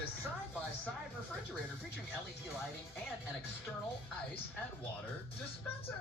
This side-by-side refrigerator featuring LED lighting and an external ice and water dispenser.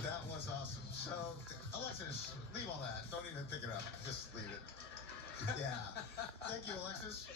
That was awesome. So, Alexis, leave all that. Don't even pick it up. Just leave it. Yeah. Thank you, Alexis.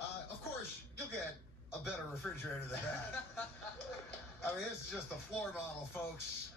Uh, of course, you'll get a better refrigerator than that. I mean, this is just a floor model, folks.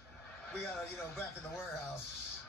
We got a, you know, back in the warehouse,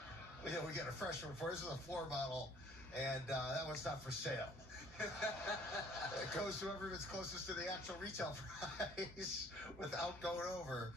you know, we got a fresh one for. This is a floor model, and uh, that one's not for sale. it goes to whoever is closest to the actual retail price without going over.